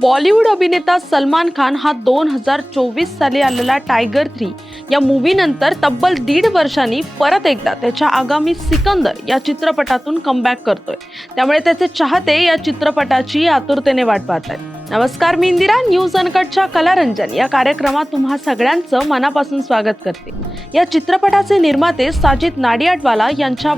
बॉलिवूड अभिनेता सलमान खान हा दोन हजार चोवीस साली आलेला टायगर थ्री या मूवीनंतर तब्बल दीड वर्षांनी परत एकदा त्याच्या आगामी सिकंदर या चित्रपटातून कमबॅक करतोय. त्यामुळे त्याचे चाहते या चित्रपटाची आतुरतेने वाट पाहत आहेत नमस्कार मी इंदिरा न्यूज अनकटच्या कलारंजन. या कार्यक्रमात तुम्हा सगळ्यांचं मनापासून स्वागत करते. या चित्रपटाचे निर्माते साजिद नाडियाडवाला यांच्या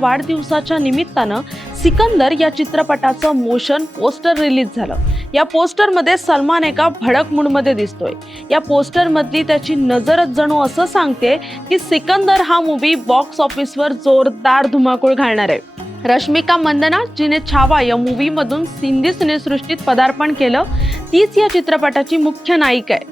वाढदिवसाच्या निमित्तानं सिकंदर या चित्रपटाचं मोशन पोस्टर रिलीज झालं. या पोस्टरमध्ये सलमान एका भडक मूडमध्ये दिसतोय. या पोस्टरमधली त्याची नजरच जणू असं सांगते की सिकंदर हा मूवी बॉक्स ऑफिसवर जोरदार धुमाकूळ घालणार आहे. रश्मिका मंदना जिने छावा या मूवीमधून सिंधी सिनेसृष्टीत पदार्पण केलं तीच या चित्रपटाची मुख्य नायिका आहे.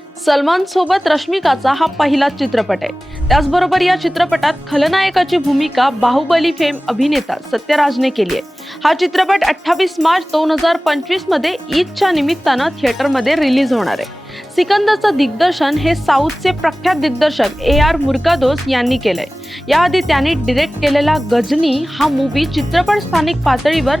सलमान सोबत रश्मिकाचा हा पहिलाच चित्रपट आहे. त्याचबरोबर या चित्रपटात खलनायकाची भूमिका बाहुबली फेम अभिनेता सत्यराजने केली आहे. हा चित्रपट अठ्ठावीस मार्च दोन हजार पंचवीसमध्ये ईदच्या निमित्तानं थिएटरमध्ये रिलीज होणार आहे. सिकंदरचं दिग्दर्शन हे साऊथचे प्रख्यात दिग्दर्शक ए आर मुर्कादोस यांनी केलंय. याआधी त्यांनी डिरेक्ट केलेला गजनी हा मूवी चित्रपट स्थानिक पातळीवर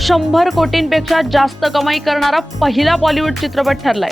शंभर कोटींपेक्षा जास्त कमाई करणारा पहिला बॉलिवूड चित्रपट ठरलाय.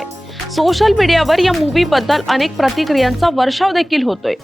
सोशल मीडियावर या मूवीबद्दल अनेक प्रतिक्रियांचा वर्षाव देखील होतोय.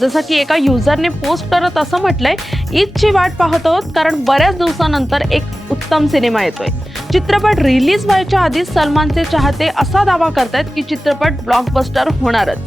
जसं की एका युजरने पोस्ट करत असं म्हटलंय ईदची वाट पाहत आहोत कारण बऱ्याच दिवसानंतर एक उत्तम सिनेमा येतोय. चित्रपट रिलीज व्हायच्या आधी सलमानचे चाहते असा दावा करतायत की चित्रपट ब्लॉकबस्टर होणारच.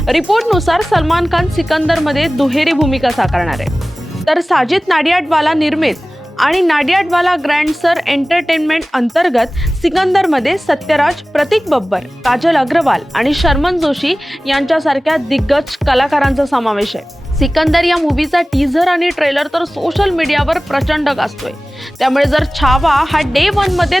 रिपोर्टनुसार सलमान खान सिकंदरमध्ये दुहेरी भूमिका साकारणार आहे. तर साजिद नाडियाडवाला निर्मित आणि नाडियाडवाला ग्रँड सर एंटरटेनमेंट अंतर्गत सिकंदरमध्ये सत्यराज प्रतीक बब्बर काजल अग्रवाल आणि शर्मन जोशी यांच्यासारख्या दिग्गज कलाकारांचा समावेश आहे. सिकंदर या मूवीचा टीझर आणि ट्रेलर तर सोशल मीडियावर प्रचंड गाजतोय. त्यामुळे जर छावा हा डे वनमध्ये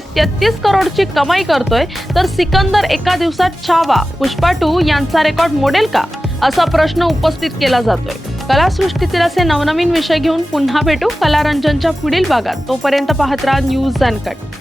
तेहतीस करोडची कमाई करतोय तर सिकंदर एका दिवसात छावा पुष्पा टू यांचा रेकॉर्ड मोडेल का? असा प्रश्न उपस्थित केला जातोय. कलासृष्टीतील असे नवनवीन विषय घेऊन पुन्हा भेटू कलारंजनच्या पुढील भागात. तोपर्यंत पाहत राहा न्यूज अनकट